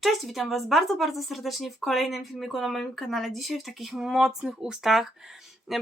Cześć, witam Was bardzo, bardzo serdecznie w kolejnym filmiku na moim kanale. Dzisiaj w takich mocnych ustach.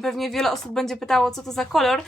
Pewnie wiele osób będzie pytało, co to za kolor.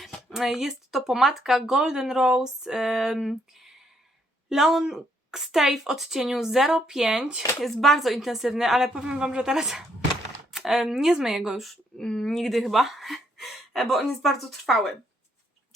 Jest to pomadka Golden Rose um, Long Stay w odcieniu 05. Jest bardzo intensywny, ale powiem Wam, że teraz em, nie zmyję go już mm, nigdy chyba, bo on jest bardzo trwały.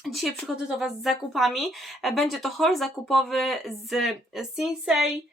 Dzisiaj przychodzę do Was z zakupami. E, Będzie to haul zakupowy z Sinsei, e,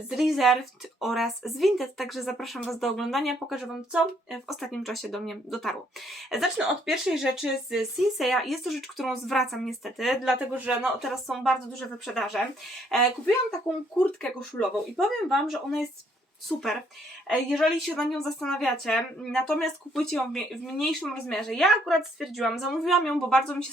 z Reserved oraz z Vinted, także zapraszam Was do oglądania. Pokażę Wam, co e, w ostatnim czasie do mnie dotarło. E, Zacznę od pierwszej rzeczy z Sinseya. Jest to rzecz, którą zwracam niestety, dlatego że no, teraz są bardzo duże wyprzedaże. E, Kupiłam taką kurtkę koszulową i powiem Wam, że ona jest super, e, jeżeli się nad nią zastanawiacie, natomiast kupujcie ją w mniejszym rozmiarze. Ja akurat stwierdziłam, zamówiłam ją, bo bardzo mi się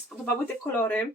spodobały te kolory.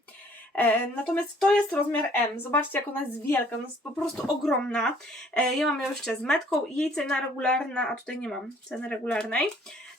E, Natomiast to jest rozmiar M. Zobaczcie, jak ona jest wielka, ona jest po prostu ogromna. E, Ja mam ją jeszcze z metką i jej cena regularna, a tutaj nie mam ceny regularnej.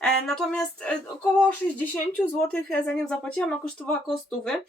E, Natomiast e, około 60 zł za nią zapłaciłam, a kosztowała około 100. E,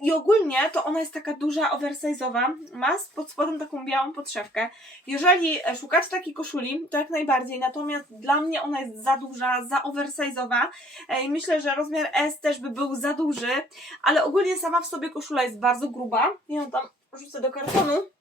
I ogólnie to ona jest taka duża, oversize'owa. Ma pod spodem taką białą podszewkę. Jeżeli e, szukacie takiej koszuli, to jak najbardziej. Natomiast dla mnie ona jest za duża, za oversize'owa. E, I myślę, że rozmiar S też by był za duży. Ale ogólnie sama w sobie koszula jest bardzo gruba. Ja ją tam rzucę do kartonu.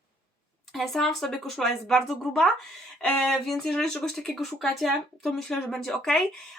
E, Sama w sobie koszula jest bardzo gruba, e, więc jeżeli czegoś takiego szukacie, to myślę, że będzie ok.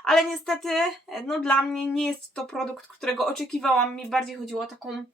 Ale niestety, e, no dla mnie nie jest to produkt, którego oczekiwałam. Mi bardziej chodziło o taką,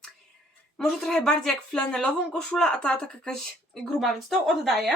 może trochę bardziej jak flanelową koszulę, a ta taka jakaś gruba, więc to oddaję.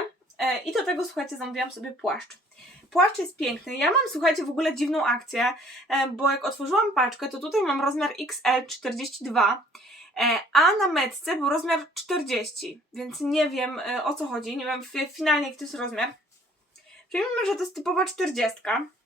I do tego, słuchajcie, zamówiłam sobie płaszcz. Płaszcz jest piękny. Ja mam, słuchajcie, w ogóle dziwną akcję, bo jak otworzyłam paczkę, to tutaj mam rozmiar XL42. E, a na metce był rozmiar 40, więc nie wiem e, o co chodzi, nie wiem fi- finalnie jaki to jest rozmiar. Przyjmijmy, że to jest typowa 40,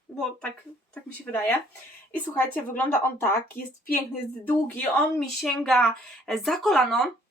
bo tak, tak mi się wydaje. I słuchajcie, wygląda on tak, jest piękny, jest długi, on mi sięga e, za kolano.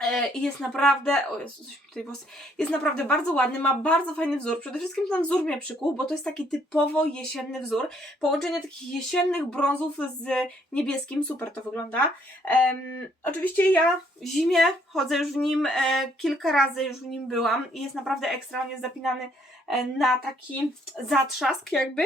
E, I jest naprawdę, o Jezu, coś mi tutaj włosy, jest naprawdę bardzo ładny, ma bardzo fajny wzór. Przede wszystkim ten wzór mnie przykuł, bo to jest taki typowo jesienny wzór. Połączenie takich jesiennych brązów z niebieskim, super to wygląda. Em, oczywiście ja zimie chodzę już w nim, e, kilka razy już w nim byłam i jest naprawdę ekstra, on jest zapinany e, na taki zatrzask jakby.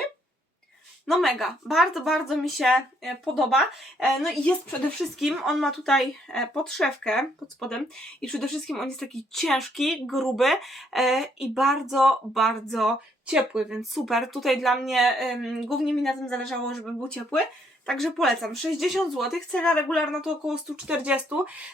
No mega, bardzo, bardzo mi się e, podoba. E, no i jest przede wszystkim, on ma tutaj e, podszewkę pod spodem i przede wszystkim on jest taki ciężki, gruby i bardzo, bardzo ciepły, więc super. Tutaj dla mnie głównie mi na tym zależało, żeby był ciepły. Także polecam. 60 zł, cena regularna to około 140,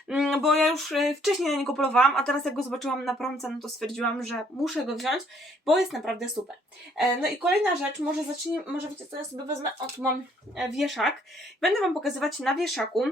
mm, bo ja już e, wcześniej na niego polowałam, a teraz jak go zobaczyłam na promce, no to stwierdziłam, że muszę go wziąć, bo jest naprawdę super. E, No i kolejna rzecz, może zacznijmy, może wiecie co, ja sobie wezmę, o tu mam e, wieszak, będę Wam pokazywać na wieszaku,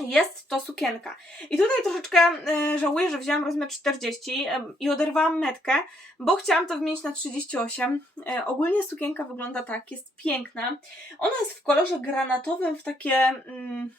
jest to sukienka. I tutaj troszeczkę e, żałuję, że wzięłam rozmiar 40 e, i oderwałam metkę, bo chciałam to wymienić na 38. E, ogólnie sukienka wygląda tak, jest piękna. Ona jest w kolorze granatowym, w takie mm,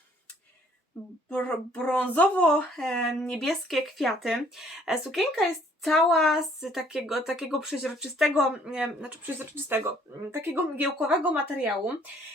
br- brązowo-niebieskie kwiaty. E, sukienka jest cała z takiego, takiego przeźroczystego, nie, znaczy przeźroczystego, mm, takiego mgiełkowego materiału.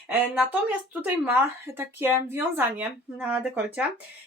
E, natomiast tutaj ma takie wiązanie na dekolcie.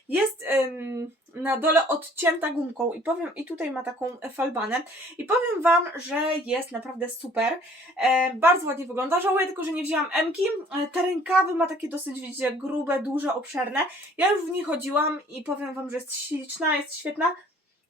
Jest ym, na dole odcięta gumką i powiem, i tutaj ma taką falbanę. I powiem Wam, że jest naprawdę super. E, bardzo ładnie wygląda. Żałuję tylko, że nie wzięłam Emki. E, te rękawy ma takie dosyć, widzicie, grube, duże, obszerne. Ja już w niej chodziłam i powiem Wam, że jest śliczna, jest świetna.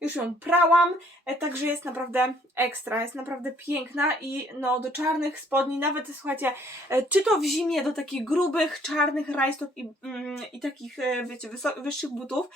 Już ją prałam, e, także jest naprawdę ekstra, jest naprawdę piękna i no do czarnych spodni, nawet słuchajcie, e, czy to w zimie do takich grubych, czarnych rajstop i, mm, i takich, e, wiecie, wyższych butów,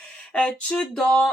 czy do...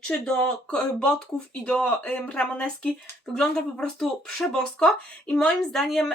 Czy do botków i do ramoneski wygląda po prostu przebosko i moim zdaniem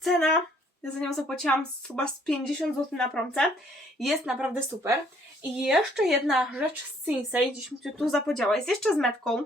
cena, ja za nią zapłaciłam chyba z 50 zł na promce, jest naprawdę super. I jeszcze jedna rzecz z Sinsei, gdzieś mi się tu zapodziała, jest jeszcze z metką,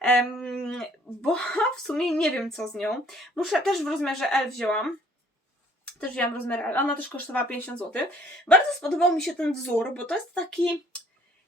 em, bo w sumie nie wiem co z nią. Muszę, też w rozmiarze L wzięłam, też wzięłam rozmiar L, ona też kosztowała 50 zł. Bardzo spodobał mi się ten wzór, bo to jest taki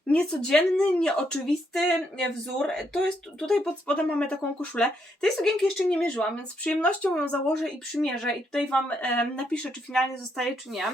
niecodzienny, nieoczywisty wzór. To jest, tutaj pod spodem mamy taką koszulę. Tej sukienki jeszcze nie mierzyłam, więc z przyjemnością ją założę i przymierzę i tutaj Wam em, napiszę, czy finalnie zostaje, czy nie.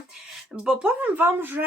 Bo powiem Wam, że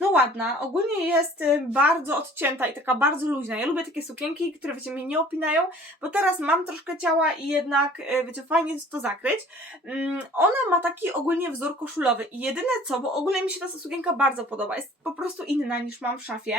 no ładna. Ogólnie jest y, bardzo odcięta i taka bardzo luźna. Ja lubię takie sukienki, które wiecie, mnie nie opinają, bo teraz mam troszkę ciała i jednak, y, wiecie, fajnie jest to zakryć. Mm, Ona ma taki ogólnie wzór koszulowy i jedyne co, bo ogólnie mi się ta sukienka bardzo podoba, jest po prostu inna niż mam w szafie.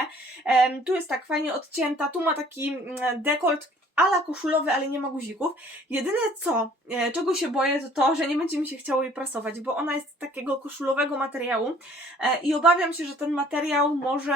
Tu jest tak fajnie odcięta, tu ma taki mm, dekolt ala koszulowy, ale nie ma guzików. Jedyne co, e, czego się boję, to to, że nie będzie mi się chciało jej prasować, bo ona jest takiego koszulowego materiału e, i obawiam się, że ten materiał może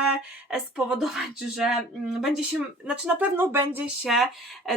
e, spowodować, że mm, będzie się, znaczy na pewno będzie się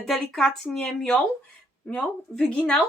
delikatnie miął, miał, wyginał,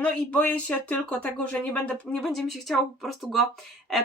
no i boję się tylko tego, że nie, będę, nie będzie mi się chciało po prostu go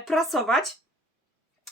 prasować.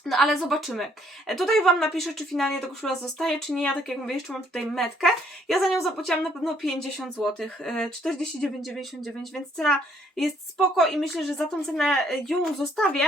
No ale zobaczymy. E, Tutaj Wam napiszę, czy finalnie ta koszula zostaje, czy nie. Ja tak jak mówię, jeszcze mam tutaj metkę. Ja za nią zapłaciłam na pewno 50 zł, e, 49,99, więc cena jest spoko i myślę, że za tą cenę ją zostawię,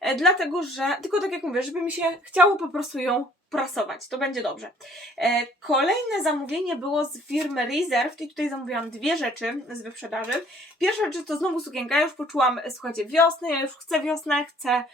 e, dlatego że, tylko tak jak mówię, żeby mi się chciało po prostu ją prasować, to będzie dobrze. E, Kolejne zamówienie było z firmy Reserve i tutaj zamówiłam dwie rzeczy z wyprzedaży. Pierwsza rzecz to znowu sukienka, ja już poczułam, słuchajcie, wiosnę, ja już chcę wiosnę, chcę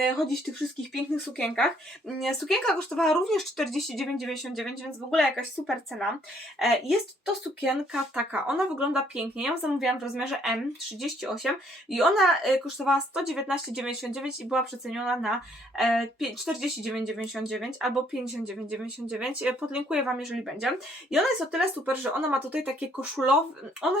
chodzić w tych wszystkich pięknych sukienkach. Mm, Sukienka kosztowała również 49,99, więc w ogóle jakaś super cena. E, Jest to sukienka taka, ona wygląda pięknie, ja ją zamówiłam w rozmiarze M38 i ona e, kosztowała 119,99 i była przeceniona na e, pie- 49,99 albo 59,99. E, Podlinkuję Wam, jeżeli będzie. I ona jest o tyle super, że ona ma tutaj takie koszulowe, ona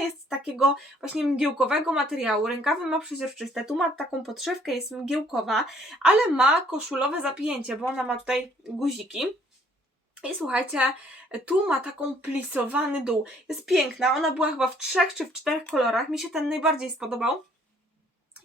jest takiego właśnie mgiełkowego materiału, rękawy ma przeźroczyste, tu ma taką podszewkę, jest mgiełkowa, ale ma koszulowe zapięcie, bo ona ma tutaj guziki. I słuchajcie, tu ma taką plisowany dół. Jest piękna, ona była chyba w trzech czy w czterech kolorach. Mi się ten najbardziej spodobał.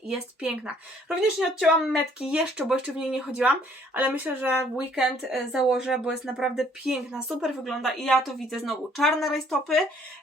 Jest piękna. Również nie odcięłam metki jeszcze, bo jeszcze w niej nie chodziłam, ale myślę, że w weekend e, założę, bo jest naprawdę piękna, super wygląda i ja to widzę znowu. Czarne rajstopy,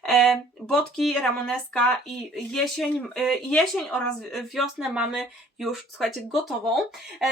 e, botki, ramoneska i jesień, e, jesień oraz wiosnę mamy już, słuchajcie, gotową.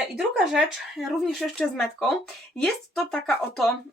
I druga rzecz, również jeszcze z metką, jest to taka oto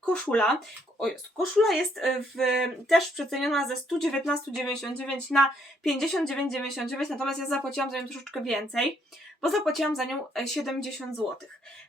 koszula. O koszula jest w, też przeceniona ze 119,99 na 59,99, natomiast ja zapłaciłam za nią troszeczkę więcej, bo zapłaciłam za nią e, 70 zł.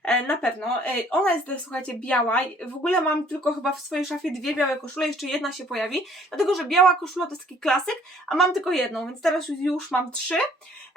E, Na pewno. E, Ona jest, słuchajcie, biała. W ogóle mam tylko chyba w swojej szafie dwie białe koszule, jeszcze jedna się pojawi, dlatego że biała koszula to jest taki klasyk, a mam tylko jedną, więc teraz już- mam trzy.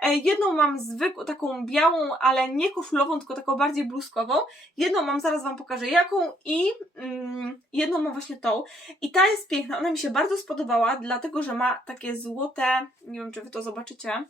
E, Jedną mam zwykłą, taką białą, ale nie koszulową, tylko taką bardziej bluzkową. Jedną mam, zaraz Wam pokażę jaką i mm, jedną mam właśnie tą. I ta jest piękna, ona mi się bardzo spodobała, dlatego że ma takie złote, nie wiem czy Wy to zobaczycie, e,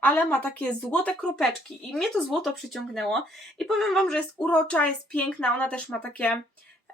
ale ma takie złote kropeczki i mnie to złoto przyciągnęło. I powiem Wam, że jest urocza, jest piękna, ona też ma takie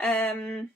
em,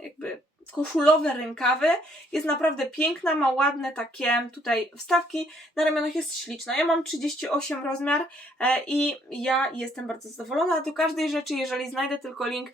jakby koszulowe rękawy. Jest naprawdę piękna, ma ładne takie tutaj wstawki. Na ramionach jest śliczna. Ja mam 38 rozmiar e, i ja jestem bardzo zadowolona. Do każdej rzeczy, jeżeli znajdę tylko link,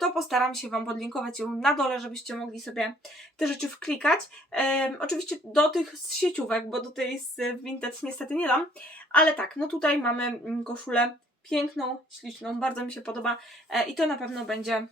to postaram się Wam podlinkować ją na dole, żebyście mogli sobie te rzeczy wklikać. Em, oczywiście do tych z sieciówek, bo do tej z Vinted niestety nie dam. Ale tak, no tutaj mamy koszulę piękną, śliczną, bardzo mi się podoba e, i to na pewno będzie e,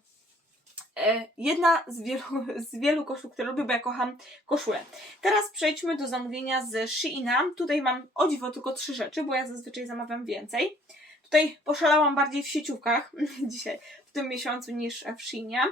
jedna z wielu, z wielu koszul, które lubię, bo ja kocham koszulę. Teraz przejdźmy do zamówienia z Sheina. Tutaj mam o dziwo tylko trzy rzeczy, bo ja zazwyczaj zamawiam więcej. Tutaj poszalałam bardziej w sieciówkach dzisiaj, w tym miesiącu niż w Sheinie.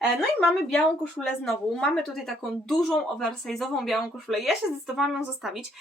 E, No i mamy białą koszulę znowu. Mamy tutaj taką dużą, oversize'ową białą koszulę. Ja się zdecydowałam ją zostawić.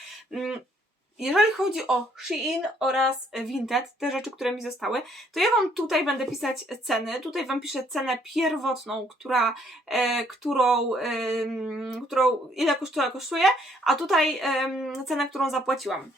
Jeżeli chodzi o Shein oraz Vinted, te rzeczy, które mi zostały, to ja Wam tutaj będę pisać ceny. Tutaj Wam piszę cenę pierwotną, która, e, którą, em, którą, ile kosztuje, kosztuje, a tutaj em, cenę, którą zapłaciłam.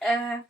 E,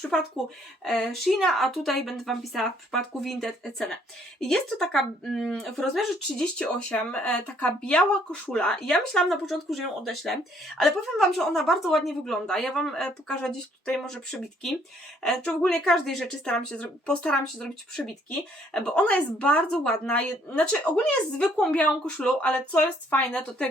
przypadku e, Sheina, a tutaj będę Wam pisała w przypadku Vinted cenę. Jest to taka mm, w rozmiarze 38, e, taka biała koszula. Ja myślałam na początku, że ją odeślę, ale powiem Wam, że ona bardzo ładnie wygląda. Ja Wam e, pokażę gdzieś tutaj może przebitki. E, czy w ogóle każdej rzeczy staram się postaram się zrobić przebitki, e, bo ona jest bardzo ładna. Znaczy, ogólnie jest zwykłą białą koszulą, ale co jest fajne, to te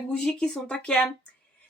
guziki są takie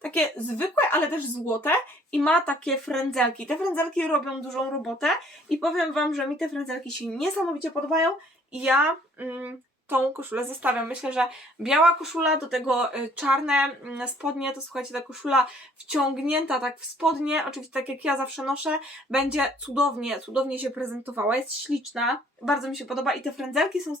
takie zwykłe, ale też złote i ma takie frędzelki. Te frędzelki robią dużą robotę i powiem Wam, że mi te frędzelki się niesamowicie podobają i ja mm, tą koszulę zestawiam. Myślę, że biała koszula, do tego y, czarne mm, spodnie, to słuchajcie, ta koszula wciągnięta tak w spodnie, oczywiście tak jak ja zawsze noszę, będzie cudownie, cudownie się prezentowała. Jest śliczna, bardzo mi się podoba i te frędzelki są z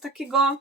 takiego,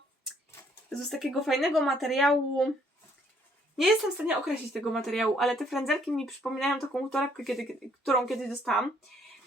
z takiego fajnego materiału. Nie jestem w stanie określić tego materiału, ale te frędzelki mi przypominają taką torebkę, kiedy, którą kiedyś dostałam.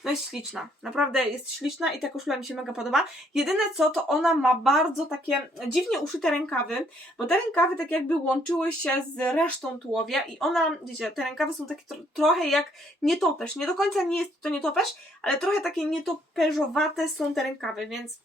No jest śliczna, naprawdę jest śliczna i ta koszula mi się mega podoba. Jedyne co, to ona ma bardzo takie dziwnie uszyte rękawy, bo te rękawy tak jakby łączyły się z resztą tułowia i ona, wiecie, te rękawy są takie tro trochę jak nietoperz. Nie do końca nie jest to nietoperz, ale trochę takie nietoperzowate są te rękawy, więc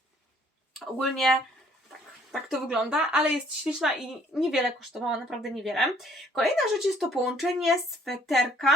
ogólnie tak, to wygląda, ale jest śliczna i niewiele kosztowała, naprawdę niewiele. Kolejna rzecz jest to połączenie sweterka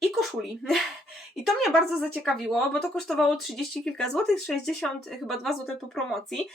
i koszuli. I to mnie bardzo zaciekawiło, bo to kosztowało 30 kilka złotych, 60 chyba 2 zł po promocji,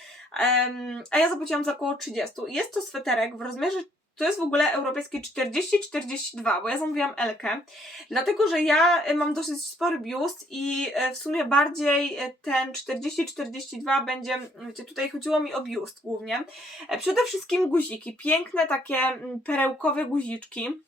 a ja zapłaciłam za około 30. Jest to sweterek w rozmiarze to jest w ogóle europejskie 40-42, bo ja zamówiłam Elkę, dlatego że ja e, mam dosyć spory biust i e, w sumie bardziej e, ten 40-42 będzie, wiecie, tutaj chodziło mi o biust głównie. E, Przede wszystkim guziki, piękne takie perełkowe guziczki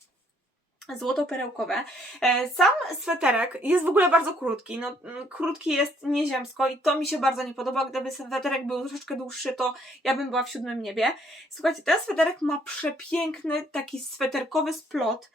złoto-perełkowe. E, Sam sweterek jest w ogóle bardzo krótki. No, mm, krótki jest nieziemsko i to mi się bardzo nie podoba. Gdyby sweterek był troszeczkę dłuższy, to ja bym była w siódmym niebie. Słuchajcie, ten sweterek ma przepiękny taki sweterkowy splot.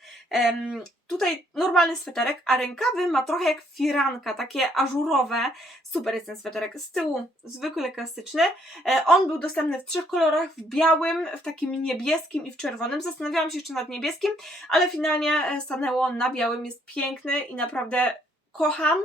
Tutaj normalny sweterek, a rękawy ma trochę jak firanka, takie ażurowe. Super jest ten sweterek. Z tyłu zwykły, klasyczny. E, On był dostępny w trzech kolorach, w białym, w takim niebieskim i w czerwonym. Zastanawiałam się jeszcze nad niebieskim, ale finalnie e, stanęło na białym. Jest piękny i naprawdę kocham.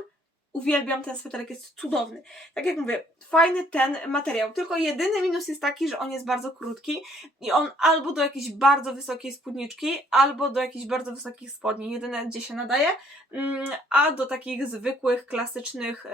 Uwielbiam ten sweterek, jest cudowny. Tak jak mówię, fajny ten materiał. Tylko jedyny minus jest taki, że on jest bardzo krótki i on albo do jakiejś bardzo wysokiej spódniczki, albo do jakichś bardzo wysokich spodni. Jedyne gdzie się nadaje, mm, a do takich zwykłych, klasycznych,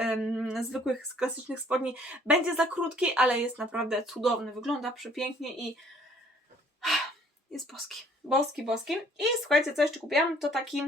zwykłych, klasycznych spodni będzie za krótki, ale jest naprawdę cudowny. Wygląda przepięknie i jest boski. Boski, boski. I słuchajcie, co jeszcze kupiłam, to taki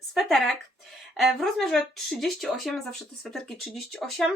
sweterek e, w rozmiarze 38, zawsze te sweterki 38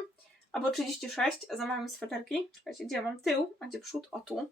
albo 36, zamawiam sweterki, czekajcie, gdzie mam tył, a gdzie przód, o tu.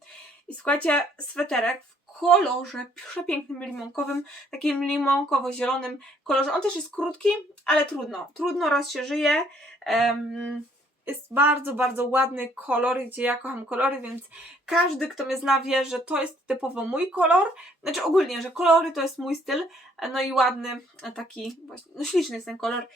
I słuchajcie, sweterek w kolorze przepięknym limonkowym, takim limonkowo-zielonym kolorze. On też jest krótki, ale trudno. Trudno, raz się żyje. Em, jest bardzo, bardzo ładny kolor, gdzie ja kocham kolory, więc każdy, kto mnie zna, wie, że to jest typowo mój kolor. Znaczy ogólnie, że kolory to jest mój styl. No i ładny, taki właśnie, no śliczny jest ten kolor.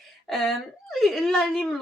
Lim,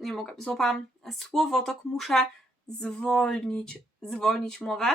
nie mogę, złapałam słowo, tak muszę zwolnić, zwolnić mowę.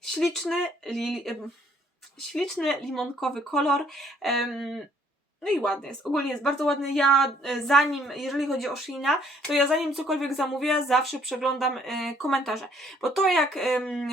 Śliczny, li, śliczny limonkowy kolor. No i ładny jest. Ogólnie jest bardzo ładny. Ja e, zanim, jeżeli chodzi o Sheina, to ja zanim cokolwiek zamówię, zawsze przeglądam e, komentarze. Bo to jak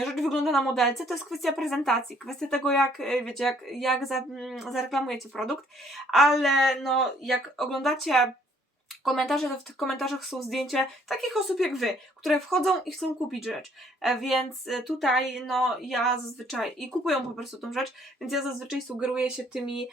rzecz wygląda na modelce, to jest kwestia prezentacji. Kwestia tego, jak, e, wiecie, jak, jak za, zareklamujecie produkt. Ale no, jak oglądacie komentarze, to w tych komentarzach są zdjęcia takich osób jak wy, które wchodzą i chcą kupić rzecz. Więc tutaj, no, ja zazwyczaj, i kupują po prostu tą rzecz, więc ja zazwyczaj sugeruję się tymi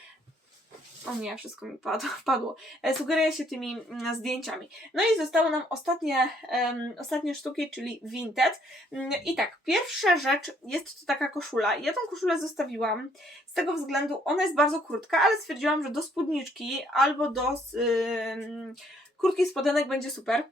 o nie, wszystko mi padło. padło. E, Sugeruję się tymi mm, zdjęciami. No i zostało nam ostatnie, em, ostatnie sztuki, czyli Vinted. Mm, I tak, pierwsza rzecz jest to taka koszula. Ja tą koszulę zostawiłam z tego względu, ona jest bardzo krótka, ale stwierdziłam, że do spódniczki albo do ym, krótkich spodenek będzie super.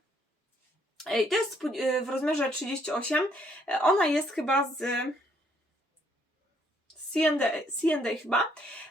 E, I to jest e, w rozmiarze 38. E, Ona jest chyba z C&A, chyba.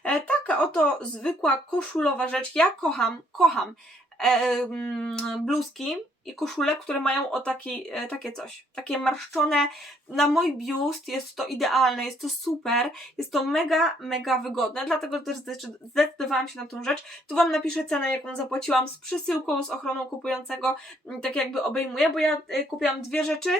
E, taka oto zwykła koszulowa rzecz. Ja kocham, kocham e, mm, bluzki i koszule, które mają o taki, e, takie coś. Takie marszczone na mój biust. Jest to idealne, jest to super. Jest to mega, mega wygodne. Dlatego też zdecyd- zdecydowałam się na tą rzecz. Tu Wam napiszę cenę, jaką zapłaciłam z przesyłką, z ochroną kupującego. mm, Tak jakby obejmuję, bo ja e, kupiłam dwie rzeczy.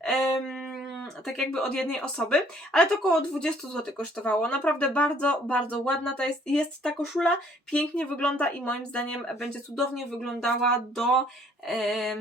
em, tak jakby od jednej osoby ale to około 20 zł kosztowało. Naprawdę bardzo, bardzo ładna to jest, jest ta koszula, pięknie wygląda i moim zdaniem będzie cudownie wyglądała do em,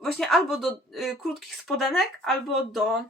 właśnie albo do y, krótkich spodenek, albo do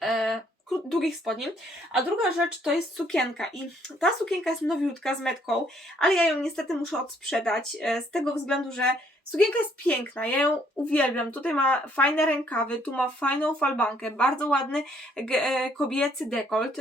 e, długich spodni. A druga rzecz to jest sukienka i ta sukienka jest nowiutka z metką, ale ja ją niestety muszę odsprzedać e, z tego względu, że Sukienka jest piękna, ja ją uwielbiam. Tutaj ma fajne rękawy, tu ma fajną falbankę, bardzo ładny e, kobiecy dekolt,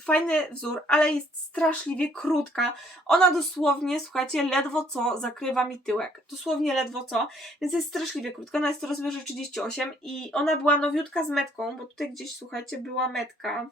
fajny wzór, ale jest straszliwie krótka. Ona dosłownie, słuchajcie, ledwo co zakrywa mi tyłek. Dosłownie ledwo co, więc jest straszliwie krótka. Ona jest to rozmiarze 38 i ona była nowiutka z metką, bo tutaj gdzieś, słuchajcie, była metka.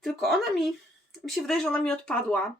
Tylko ona mi, mi się wydaje, że ona mi odpadła.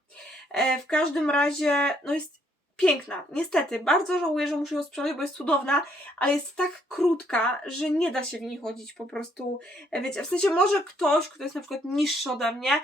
E, w każdym razie, no jest piękna. Niestety, bardzo żałuję, że muszę ją sprzedać, bo jest cudowna, ale jest tak krótka, że nie da się w niej chodzić po prostu. E, Wiecie, w sensie może ktoś, kto jest na przykład niższy ode mnie,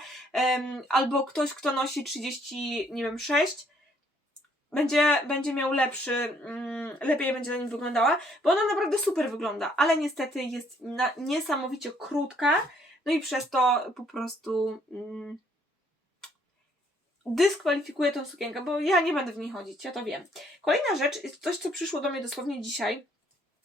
albo ktoś, kto nosi 30, nie wiem, 6, będzie, będzie miał lepszy, mm, lepiej będzie na nim wyglądała, bo ona naprawdę super wygląda, ale niestety jest na, niesamowicie krótka, no i przez to po prostu mm, dyskwalifikuje tą sukienkę, bo ja nie będę w niej chodzić, ja to wiem. Kolejna rzecz jest coś, co przyszło do mnie dosłownie dzisiaj.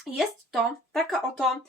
Jest to taka oto,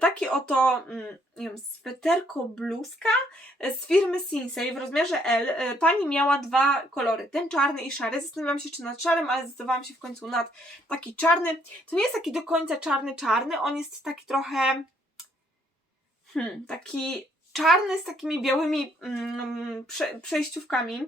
taki oto, mm, nie wiem, sweterko bluzka z firmy Sinsei w rozmiarze L. E, Pani miała dwa kolory, ten czarny i szary. Zastanawiałam się jeszcze nad szarym, ale zdecydowałam się w końcu nad taki czarny. To nie jest taki do końca czarny, czarny, on jest taki trochę, hmm, taki czarny z takimi białymi mm, prze, przejściówkami.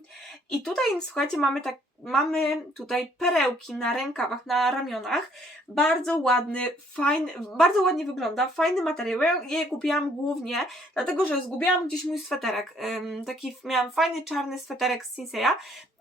I tutaj, słuchajcie, mamy tak, mamy tutaj perełki na rękawach, na ramionach. Bardzo ładny, fajny, bardzo ładnie wygląda, fajny materiał. Ja je kupiłam głównie dlatego, że zgubiłam gdzieś mój sweterek. Ym, taki miałam fajny czarny sweterek z Sinseya.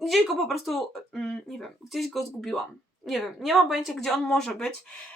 Gdzieś go po prostu, ym, nie wiem, gdzieś go zgubiłam. Nie wiem, nie mam pojęcia, gdzie on może być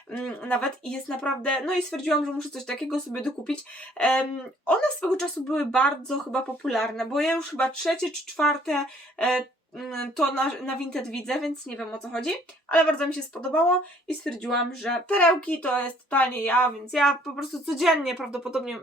ym, nawet i jest naprawdę, no i stwierdziłam, że muszę coś takiego sobie dokupić. Em, one swego czasu były bardzo chyba popularne, bo ja już chyba trzecie czy czwarte e, mm, to na, na Vinted widzę, więc nie wiem o co chodzi, ale bardzo mi się spodobało i stwierdziłam, że perełki to jest totalnie ja, więc ja po prostu codziennie prawdopodobnie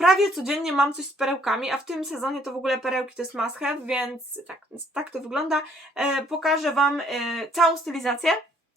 prawie codziennie mam coś z perełkami, a w tym sezonie to w ogóle perełki to jest must have, więc tak, tak to wygląda. E, pokażę Wam e, całą stylizację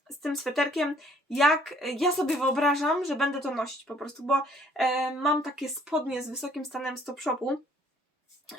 z tym sweterkiem, jak ja sobie wyobrażam, że będę to nosić po prostu, bo e, mam takie spodnie z wysokim stanem stop shopu.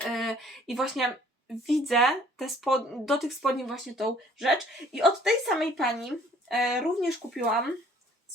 E, i właśnie widzę te spod- do tych spodni właśnie tą rzecz. I od tej samej pani również kupiłam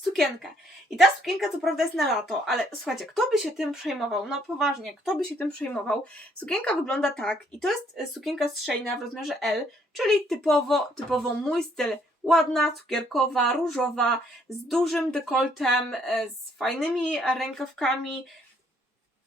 sukienkę. I ta sukienka co prawda jest na lato, ale słuchajcie, kto by się tym przejmował? No poważnie, kto by się tym przejmował? Sukienka wygląda tak i to jest e, sukienka Sheina w rozmiarze L, czyli typowo, typowo mój styl. Ładna, cukierkowa, różowa, z dużym dekoltem, e, z fajnymi rękawkami,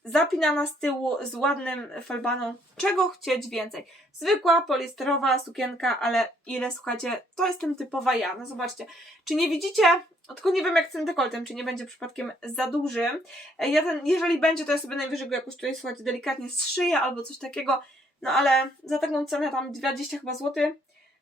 zapinana z tyłu, z ładnym falbaną. Czego chcieć więcej? Zwykła, poliesterowa sukienka, ale ile, słuchajcie, to jestem typowa ja. No zobaczcie, czy nie widzicie? No, Tylko nie wiem jak z tym dekoltem, czy nie będzie przypadkiem za duży. Ja ten, jeżeli będzie, to ja sobie najwyżej go jakoś tutaj, słuchajcie, delikatnie zszyję albo coś takiego. No ale za taką cenę tam 20 chyba złotych,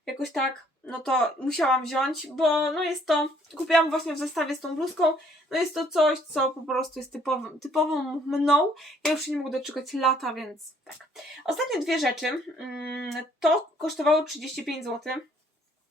jakoś tak, no to musiałam wziąć, bo no jest to, kupiłam właśnie w zestawie z tą bluzką, no jest to coś, co po prostu jest typową, typową mną. Ja już się nie mogę doczekać lata, więc tak. Ostatnie dwie rzeczy. Mm, To kosztowało 35 zł.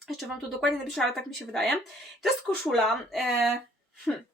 Jeszcze Wam tu dokładnie napiszę, ale tak mi się wydaje. To jest koszula. E, hmm,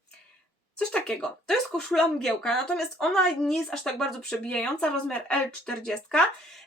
coś takiego. To jest koszula mgiełka, natomiast ona nie jest aż tak bardzo przebijająca, rozmiar L40.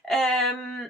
Em,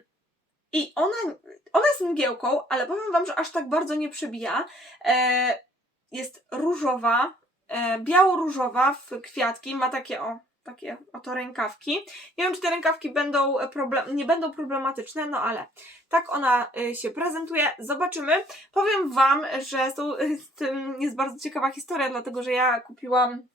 I ona, ona jest mgiełką, ale powiem Wam, że aż tak bardzo nie przebija. E, jest różowa, e, biało-różowa w kwiatki, ma takie o, takie oto rękawki. Nie wiem, czy te rękawki będą problem, nie będą problematyczne, no ale tak ona y, się prezentuje. Zobaczymy. Powiem Wam, że są, z tym jest bardzo ciekawa historia, dlatego że ja kupiłam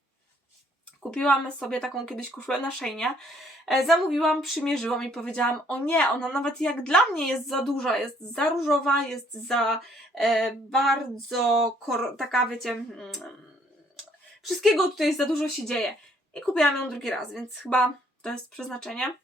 Kupiłam sobie taką kiedyś koszulę na Sheinie, e, zamówiłam, przymierzyłam i powiedziałam, o nie, ona nawet jak dla mnie jest za duża, jest za różowa, jest za e, bardzo taka, wiecie, mm, wszystkiego tutaj za dużo się dzieje. I kupiłam ją drugi raz, więc chyba to jest przeznaczenie,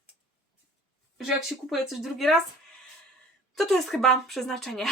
że jak się kupuje coś drugi raz, to to jest chyba przeznaczenie.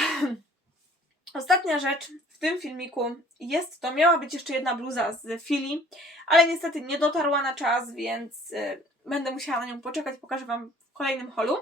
Ostatnia rzecz w tym filmiku jest to, miała być jeszcze jedna bluza z Fili, ale niestety nie dotarła na czas, więc y, będę musiała na nią poczekać. Pokażę Wam kolejnym holu.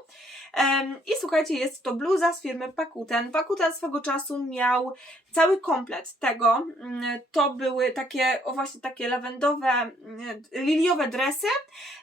I słuchajcie, jest to bluza z firmy Pakuten. Pakuten swego czasu miał cały komplet tego. Mm, To były takie, o właśnie takie lawendowe, mm, liliowe dresy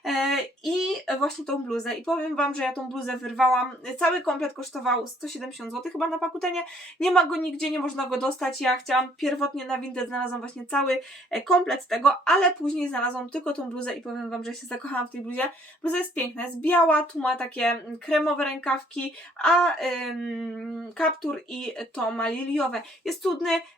e, i właśnie tą bluzę. I powiem Wam, że ja tą bluzę wyrwałam. Cały komplet kosztował 170 zł chyba na Pakutenie. Nie ma go nigdzie, nie można go dostać. Ja chciałam pierwotnie na Vinted, znalazłam właśnie cały e, komplet tego, ale później znalazłam tylko tą bluzę i powiem Wam, że się zakochałam w tej bluzie. Bluza jest piękna, jest biała, tu ma takie mm, kremowe rękawki, a ym, kaptur i to ma liliowe. Jest cudny,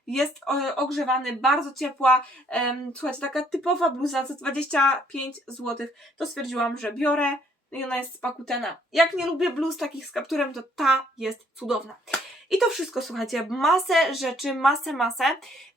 jest ogrzewany, bardzo ciepła. Ym, słuchajcie, taka typowa bluza za 25 zł. To stwierdziłam, że biorę. I ona jest z Pakutena. Jak nie lubię bluz takich z kapturem, to ta jest cudowna. I to wszystko, słuchajcie, masę rzeczy, masę, masę.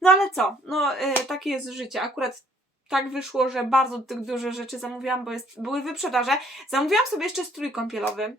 No ale co? No y, takie jest życie. Akurat tak wyszło, że bardzo tych dużo rzeczy zamówiłam, bo jest, były wyprzedaże. Zamówiłam sobie jeszcze strój kąpielowy,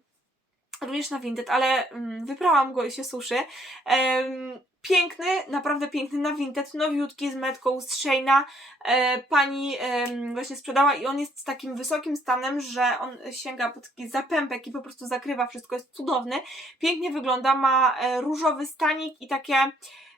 również na Vinted, ale mm, wyprałam go i się suszy. Em, piękny, naprawdę piękny na Vinted, nowiutki z metką z Sheina. E, pani em, właśnie sprzedała i on jest z takim wysokim stanem, że on sięga po taki zapępek i po prostu zakrywa wszystko, jest cudowny. Pięknie wygląda, ma e, różowy stanik i takie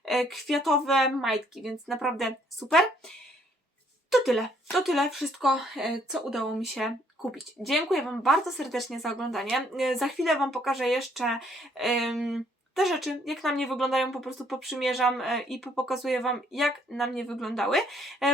e, kwiatowe majtki, więc naprawdę super. To tyle. To tyle wszystko, e, co udało mi się kupić. Dziękuję Wam bardzo serdecznie za oglądanie. E, Za chwilę Wam pokażę jeszcze em, te rzeczy, jak na mnie wyglądają, po prostu poprzymierzam e, i pokazuję Wam, jak na mnie wyglądały.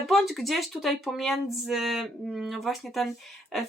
Bądź gdzieś tutaj pomiędzy mm, właśnie ten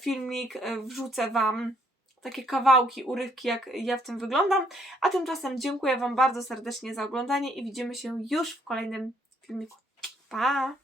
filmik wrzucę Wam takie kawałki, urywki, jak ja w tym wyglądam. A tymczasem dziękuję Wam bardzo serdecznie za oglądanie i widzimy się już w kolejnym filmiku. Pa!